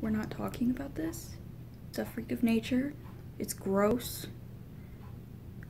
we're not talking about this. It's a freak of nature. It's gross.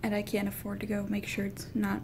And I can't afford to go make sure it's not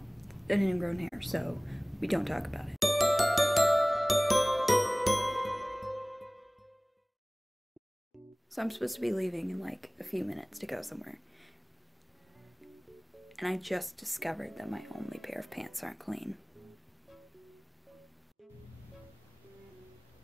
an ingrown hair, so we don't talk about it. So I'm supposed to be leaving in like a few minutes to go somewhere. And I just discovered that my only pair of pants aren't clean.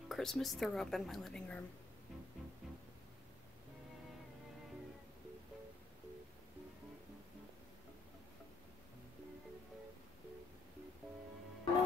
Christmas threw up in my living room.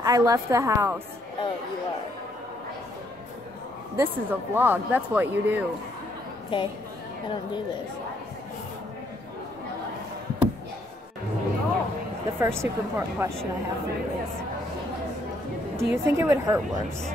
I left the house. Oh, you are. This is a vlog. That's what you do. Okay. I don't do this. The first super important question I have for you is Do you think it would hurt worse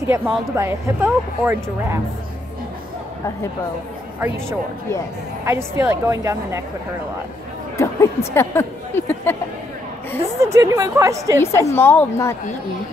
to get mauled by a hippo or a giraffe? A hippo. Are you sure? Yes. I just feel like going down the neck would hurt a lot. Going down. This is a genuine question. you said mauled, not eaten.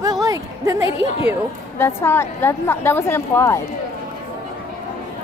but like, then they'd eat you. That's not. That's not. That wasn't implied.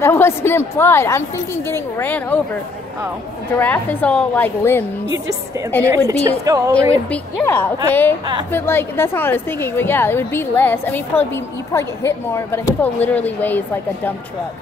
That wasn't implied. I'm thinking getting ran over. Oh, Giraffe is all like limbs. you just stand and there it would be just go over it you. would be yeah okay uh, uh. but like that's not what I was thinking but yeah it would be less I mean probably be you probably get hit more but a hippo literally weighs like a dump truck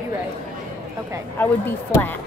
You're right. okay I would be flat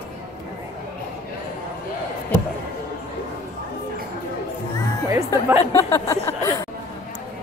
Where's the button?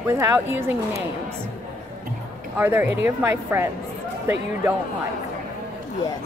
Without using names, are there any of my friends that you don't like? yes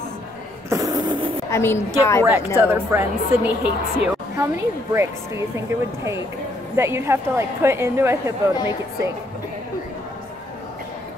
I mean Get but wrecked, no. other friends. Sydney hates you. How many bricks do you think it would take that you'd have to like put into a hippo to make it sink?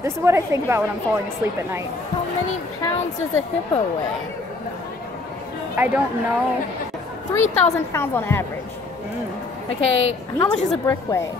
This is what I think about when I'm falling asleep at night. how many pounds does a hippo weigh I don't know. 3,000 pounds on average mm. okay how much does a brick weigh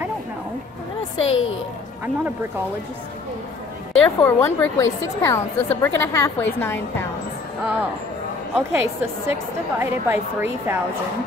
I don't know. I'm gonna say I'm not a brickologist. therefore one brick weighs six pounds thus a brick and a half weighs nine pounds Oh. Okay, so six divided by three thousand.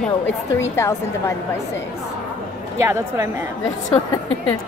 no it's 3,000 divided by six Yeah, that's what I meant. That's what. i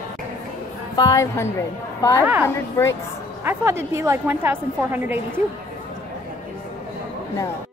500. 500 ah. bricks? I thought it'd be like one thousand four hundred eighty-two. No.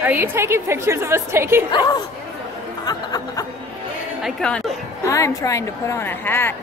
Are you taking pictures of us taking? I can't. I'm trying to put on a hat.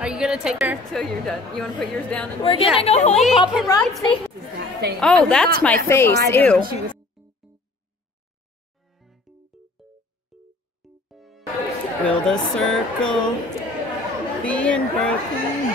Are you gonna take her? Till you're done. You want to put yours down? And We're getting a can whole we- paparazzi. Oh, that's my face. Ew. Build a circle, being broken.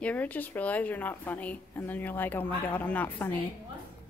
You ever just realize you're not funny and then you're like, oh my god, I'm not funny.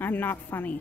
I'm not funny.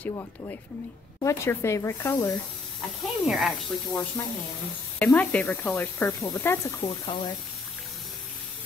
She walked away from me. What's your favorite color? I came here actually to wash my hands. Okay, my favorite color is purple, but that's a cool color.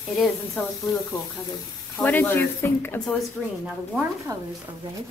It is, and so is blue a cool color. What did you color. think And so is green. Now the warm colors are red,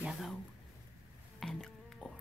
yellow, and orange.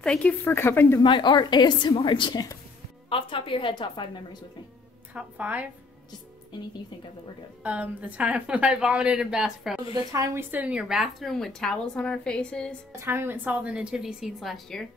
Thank you for coming to my art ASMR channel. Off top of your head, top five memories with me. Top five? Anything you think of that we're good. Um, the time when I vomited in Bass Pro. The time we stood in your bathroom with towels on our faces. The time we went and saw the nativity scenes last year.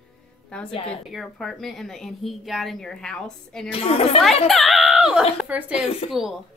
That was a Yeah. good. Your apartment and the, and he got in your house and your mom was like, no! First day of school,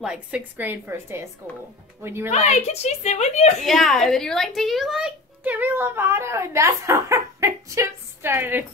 like sixth grade, first day of school, when you were like, Hi, can she sit with you? yeah, and then you were like, do you like Demi Lovato? And that's how our friendship started.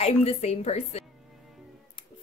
I'm the same person.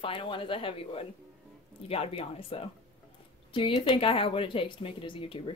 Final one is a heavy one. You gotta be honest though. Do you think I have what it takes to make it as a YouTuber?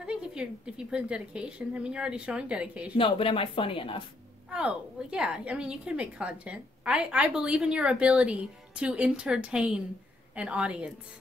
I think if you if you put in dedication, I mean, you're already showing dedication. No, but am I funny enough? Oh, well, yeah. I mean, you can make content. I, I believe in your ability to entertain an audience.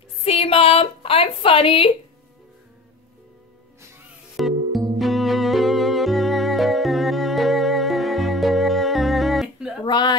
See, mom, I'm funny.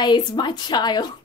Rise, my child.